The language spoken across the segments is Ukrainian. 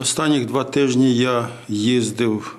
Останніх два тижні я їздив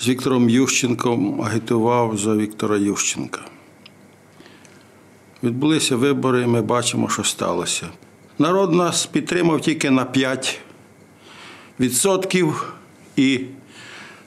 з Віктором Ющенком, агітував за Віктора Ющенка. Відбулися вибори, і ми бачимо, що сталося. Народ нас підтримав тільки на 5 відсотків. І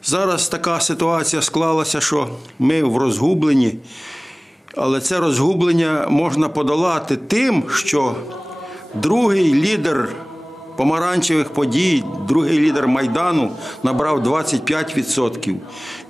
зараз така ситуація склалася, що ми в розгубленні, але це розгублення можна подолати тим, що другий лідер помаранчевих подій, другий лідер Майдану набрав 25%.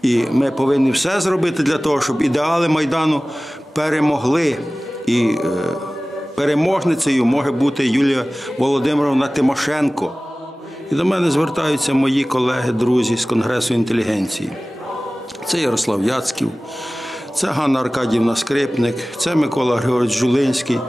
І ми повинні все зробити для того, щоб ідеали Майдану перемогли. І е, переможницею може бути Юлія Володимировна Тимошенко. І до мене звертаються мої колеги, друзі з Конгресу інтелігенції. Це Ярослав Яцьків, це Ганна Аркадівна Скрипник, це Микола Григорович Жулинський,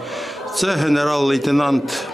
це генерал-лейтенант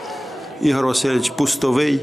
Ігор Васильович Пустовий,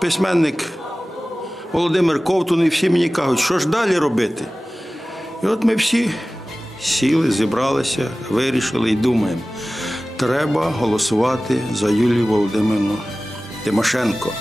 письменник Володимир Ковтун, і всі мені кажуть, що ж далі робити. І от ми всі сіли, зібралися, вирішили і думаємо, треба голосувати за Юлію Володимирівну Тимошенко.